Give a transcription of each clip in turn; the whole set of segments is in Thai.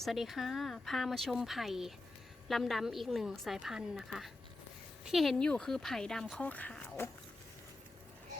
สวัสดีค่ะ พามาชมไผ่ลำดำอีกหนึ่งสายพันธุ์นะคะ ที่เห็นอยู่คือไผ่ดำข้อขาว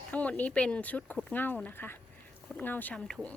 ทั้งหมดนี้เป็นชุดขุดเง่านะคะ ขุดเง่าชำถุง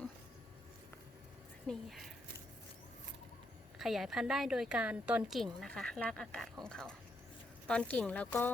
นี่ ขยายพันธุ์ได้โดยการตอนกิ่งนะคะ ลากอากาศของเขา ตอนกิ่งแล้วก็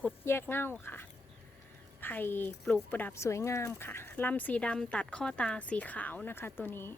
ขุดแยกเง่าค่ะ ไผ่ปลูกประดับสวยงามค่ะลำสีดำตัดข้อตาสีขาวนะคะตัวนี้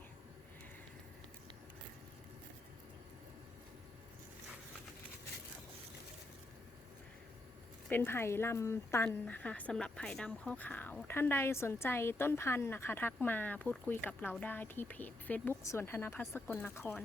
เป็นไผ่ลำตันนะคะสำหรับไผ่ดำข้อขาว ท่านใดสนใจต้นพันธุ์นะคะ ทักมาพูดคุยกับเราได้ที่เพจ Facebook สวนธนพัฒน์สกลนคร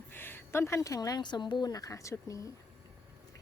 ต้นพันธุ์แข็งแรงสมบูรณ์นะคะ ชุดนี้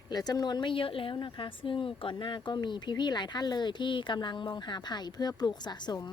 เหลือจำนวนไม่เยอะแล้วนะคะ ซึ่งก่อนหน้าก็มีพี่ๆหลายท่านเลยที่กำลังมองหาไผ่เพื่อปลูกสะสม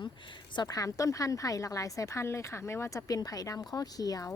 สอบถามต้นพันธุ์ไผ่หลากหลายสายพันธุ์เลยค่ะ ไม่ว่าจะเป็นไผ่ดำข้อเขียว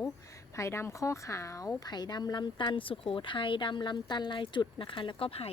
ไผ่ดำข้อขาว ไผ่ดำลำตัน สุโขทัยดำลำตันลายจุดนะคะ แล้วก็ไผ่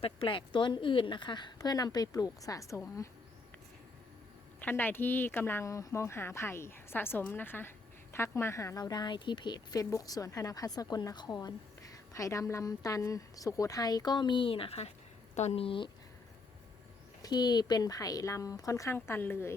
แปลกๆตัวอื่นๆนะคะ เพื่อนำไปปลูกสะสม ท่านใดที่กำลังมองหาไผ่สะสมนะคะ ทักมาหาเราได้ที่เพจ Facebook สวนธนพัฒน์สกลนคร ไผ่ดำลำตันสุโขทัยก็มีนะคะ ตอนนี้ ที่เป็นไผ่ลำค่อนข้างตันเลย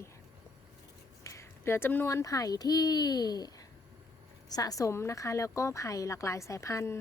เหลือจำนวนไผ่ที่สะสมนะคะ แล้วก็ไผ่หลากหลายสายพันธุ์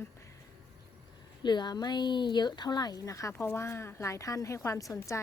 เหลือไม่เยอะเท่าไหร่นะคะ เพราะว่าหลายท่านให้ความสนใจ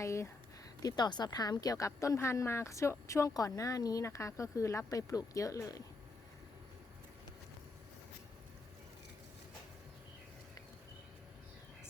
ติดต่อสอบถามเกี่ยวกับต้นพันธุ์มาชช่วงก่อนหน้านี้นะคะ ก็คือรับไปปลูกเยอะเลย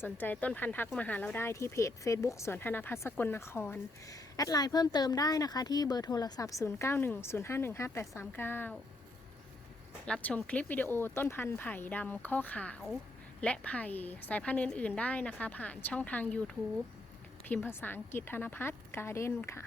สนใจต้นพันธุ์ทักมาหาเราได้ที่เพจ Facebook สวนธนพัฒน์สกลนคร แอดไลน์เพิ่มเติมได้นะคะที่เบอร์โทรศัพท์ 0910515839 รับชมคลิปวิดีโอต้นพันธุ์ไผ่ดำข้อขาว และไผ่สายพันธุ์อื่น ๆ ได้นะคะ ผ่านช่องทาง YouTube พิมพ์ภาษาอังกฤษธนพัฒน์การ์เด้นค่ะ